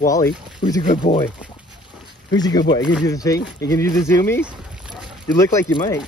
Wally, who's a good boy? Who's a good boy? You gonna do the thing? You gonna do the zoomies? You look like you might.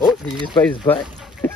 Oh, did you just bite his butt?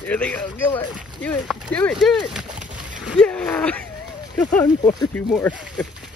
Here they go. Come on. Do it. Do it. Do it. Yeah. Come on, more. Do more.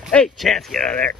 hey, Chance, get out of there.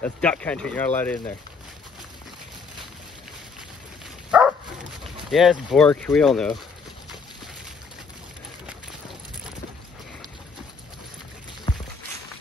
That's duck country. You're not allowed in there. Yes, Bork. We all know.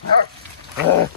Uh.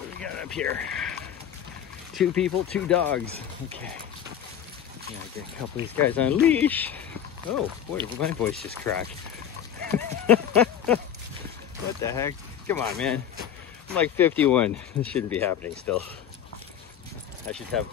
We got up here? Two people, two dogs. Okay. Yeah, get a couple of these guys on a leash. Oh, boy, my voice just cracked. what the heck? Come on, man. I'm like 51. This shouldn't be happening still. I should have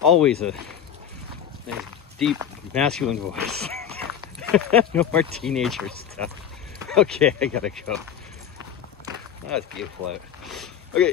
always a nice, deep, masculine voice. no more teenager stuff. Okay, I gotta go. That's beautiful. Okay.